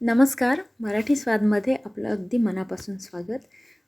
नमस्कार मराठी स्वादमध्ये आपलं अगदी मनापासून स्वागत.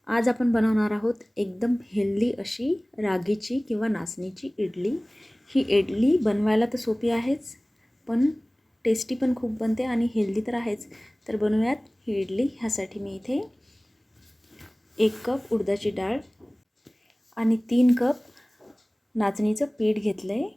आज आपण बनवणार आहोत एकदम हेल्दी अशी रागीची किंवा नाचणीची इडली. ही इडली बनवायला तर सोपी आहेच पण टेस्टी पण खूप बनते आणि हेल्दी तर आहेच. तर बनवूयात ही इडली. ह्यासाठी मी इथे एक कप उडदाची डाळ आणि तीन कप नाचणीचं पीठ घेतलं आहे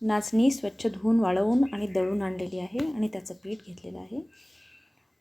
नाचणी स्वच्छ धुवून वाळवून आणि दळून आणलेली आहे आणि त्याचं पीठ घेतलेलं आहे.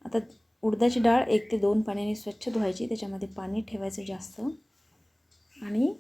आता उडदाची डाळ एक ते दोन पाण्याने स्वच्छ धुवायची त्याच्यामध्ये पाणी ठेवायचं जास्त. आणि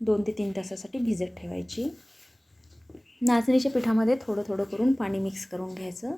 दोन ते तीन तासासाठी भिजत ठेवायची. नाचणीच्या पिठामध्ये थोडं थोडं करून पाणी मिक्स करून घ्यायचं.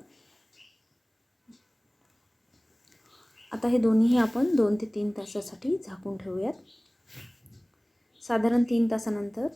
आता हे दोन्हीही आपण दोन ते तीन तासासाठी झाकून ठेवूयात. साधारण तीन तासानंतर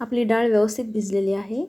आपली डाळ व्यवस्थित भिजलेली आहे.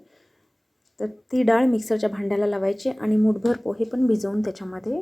तर ती डाळ मिक्सरच्या भांड्याला लावायची आणि मुठभर पोहे पण भिजवून त्याच्यामध्ये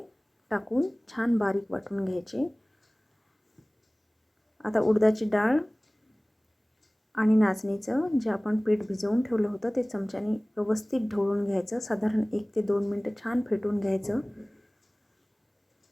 टाकून छान बारीक वाटून घ्यायचे. आता उडदाची डाळ आणि नाचणीचं जे आपण पीठ भिजवून ठेवलं होतं ते चमच्याने व्यवस्थित ढवळून घ्यायचं. साधारण एक ते दोन मिनटं छान फेटून घ्यायचं.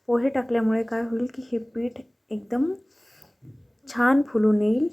पोहे टाकल्यामुळे काय होईल की हे पीठ एकदम छान फुलून येईल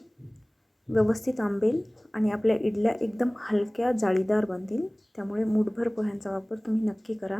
व्यवस्थित आंबेल आणि आपल्या इडल्या एकदम हलक्या जाळीदार बनतील. त्यामुळे मूठभर पोह्यांचा वापर तुम्ही नक्की करा.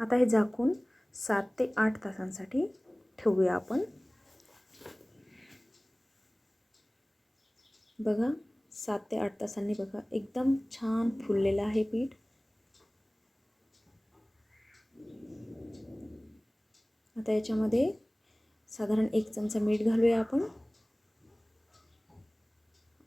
आता हे झाकून सात ते आठ तासांसाठी ठेवूया आपण. बघा सात ते आठ तासांनी बघा एकदम छान फुललेलं आहे पीठ. आता याच्यामध्ये साधारण एक चमचा मीठ घालूया आपण.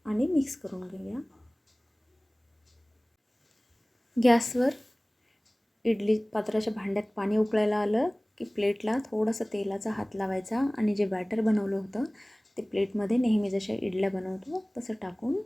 आणि मिक्स करून घेऊया. गॅसवर इडली पात्राच्या भांड्यात पाणी उकळायला आलं की प्लेटला थोडंसं तेलाचा हात लावायचा आणि जे बॅटर बनवलं होतं ते प्लेटमध्ये नेहमी जशा इडल्या बनवतो तसं टाकून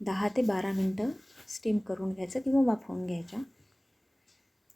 दहा ते बारा मिनटं स्टीम करून घ्यायचं किंवा वाफवून घ्यायच्या.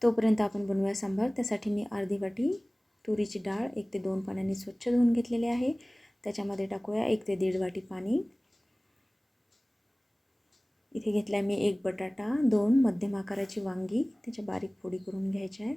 तोपर्यंत आपण बनवूया सांबार. त्यासाठी मी अर्धी वाटी तुरीची डाळ एक ते दोन पाण्याने स्वच्छ धुवून घेतलेली आहे. त्याच्यामध्ये टाकूया एक ते दीड वाटी पाणी. इथे घेतला आहे मी एक बटाटा दोन मध्यम आकाराची वांगी त्याच्या बारीक फोडी करून घ्यायच्या आहे.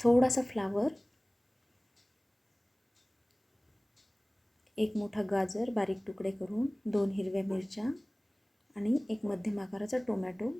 थोडासा फ्लावर एक मोठा गाजर बारीक तुकडे करून दोन हिरव्या मिरच्या आणि एक मध्यम आकाराचा टोमॅटो.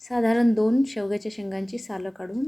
साधारण दोन शेवग्याच्या शेंगांची सालं काढून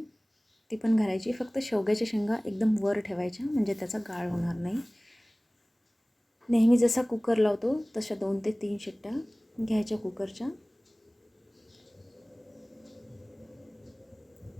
ती पण घालायची. फक्त शेवग्याच्या शेंगा एकदम वर ठेवायच्या म्हणजे त्याचा गाळ होणार नाही. नेहमी जसा कुकर लावतो तशा दोन ते तीन शिट्ट्या घ्यायच्या कुकरच्या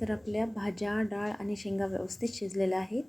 तर आपल्या भाज्या डाळ आणि शेंगा व्यवस्थित शिजलेल्या आहेत.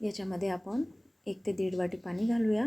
याच्यामध्ये आपण एक ते दीड वाटी पाणी घालूया.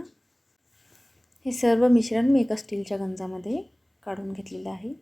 हे सर्व मिश्रण मी एका स्टीलच्या गंजामध्ये काढून घेतलेलं आहे.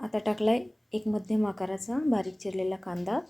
आता टाकला आहे एक मध्यम आकाराचा बारीक चिरलेला कांदा.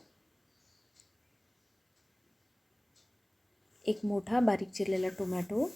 एक मोठा बारीक चिरलेला टोमॅटो.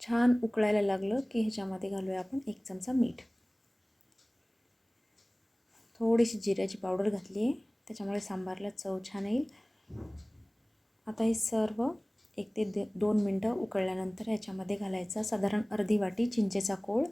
छान उकळायला लागलं की ह्याच्यामध्ये घालूया आपण एक चमचा मीठ. थोडीशी जिऱ्याची पावडर घातली आहे. त्याच्यामुळे सांबारला चव छान येईल. आता हे सर्व एक ते दे दोन मिनटं उकळल्यानंतर ह्याच्यामध्ये घालायचा साधारण अर्धी वाटी चिंचेचा कोळ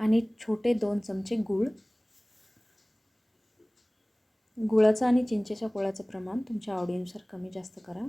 आणि छोटे दोन चमचे गूळ. गुळाचं आणि चिंचेच्या गुळाचं प्रमाण तुमच्या आवडीनुसार कमी जास्त करा.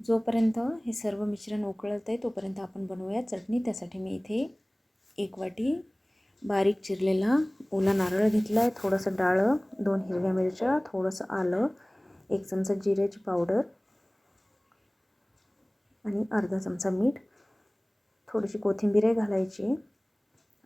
जोपर्यंत हे सर्व मिश्रण उकळत आहे तोपर्यंत आपण बनवूया चटणी. त्यासाठी मी इथे एक वाटी बारीक चिरलेला ओला नारळ घेतला आहे थोडंसं डाळं दोन हिरव्या मिरच्या थोडंसं आलं एक चमचा जिऱ्याची पावडर आणि अर्धा चमचा मीठ. थोडीशी कोथिंबीरही घालायची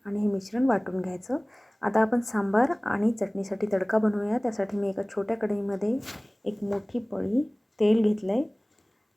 आणि हे मिश्रण वाटून घ्यायचं. आता आपण सांबार आणि चटणीसाठी तडका बनवूया. त्यासाठी मी एका छोट्या कढईमध्ये एक मोठी पळी तेल घेतलं आहे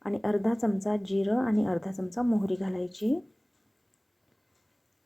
आणि अर्धा चमचा जिरं आणि अर्धा चमचा मोहरी घालायची.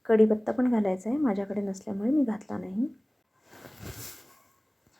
कढीपत्ता पण घालायचा आहे. माझ्याकडे नसल्यामुळे मी घातला नाही.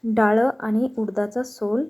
डाळं आणि उडदाचा सोल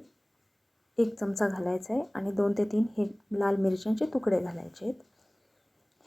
एक चमचा घालायचा आहे आणि दोन ते तीन हे लाल मिरच्यांचे तुकडे घालायचे आहेत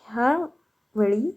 ह्या वेळी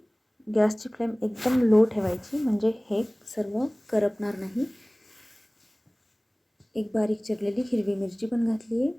गॅसची फ्लेम एकदम लो ठेवायची म्हणजे हे सर्व करपणार नाही. एक बारीक चिरलेली हिरवी मिरची पण घातली आहे.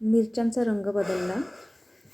मिरच्यांचा रंग बदलला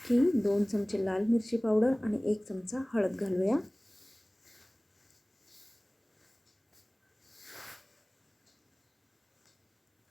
की दोन चमचे लाल मिरची पावडर आणि एक चमचा हळद घालूया.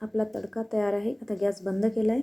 आपला तडका तयार आहे. आता गॅस बंद केला आहे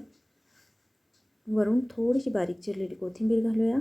वरून थोडीशी बारीक चिरलेली कोथिंबीर घालूया.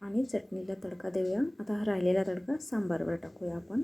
आणि चटणीला तडका देऊया. आता हा राहिलेला तडका सांबारवर टाकूया आपण.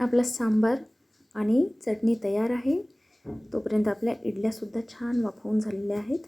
आपला सांबार आणि चटणी तयार आहे. तोपर्यंत आपल्या इडल्यासुद्धा छान वाफवून झालेल्या आहेत.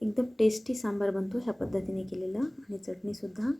एकदम टेस्टी सांबार बनतो ह्या पद्धतीने केलेला. आणि चटणीसुद्धा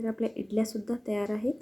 तर आपल्या इडल्यासुद्धा तयार आहेत.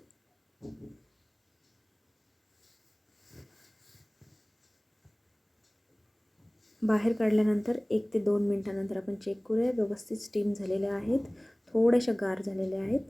बाहेर काढल्यानंतर एक ते दोन मिनटानंतर आपण चेक करूया. व्यवस्थित स्टीम झालेल्या आहेत. थोड्याशा गार झालेल्या आहेत.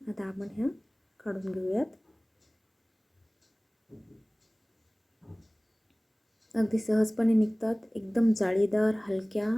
आता आपण ह्या काढून घेऊयात. अगदी सहजपणे निघतात. एकदम जाळीदार हलक्या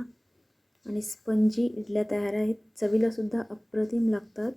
आणि स्पंजी इडल्या तयार आहेत. चवीलासुद्धा अप्रतिम लागतात.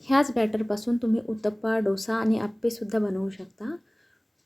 ह्याच बॅटरपासून तुम्ही उत्तप्पा डोसा आणि आप्पेसुद्धा बनवू शकता.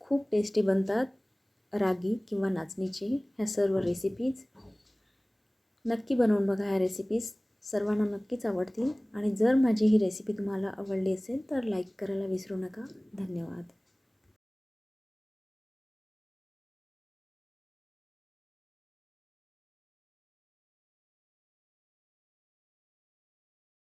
खूप टेस्टी बनतात. रागी किंवा नाचणीची ह्या सर्व रेसिपीज नक्की बनवून बघा ह्या रेसिपीज सर्वांना नक्कीच आवडतील. आणि जर माझी ही रेसिपी तुम्हाला आवडली असेल तर लाईक करायला विसरू नका. धन्यवाद.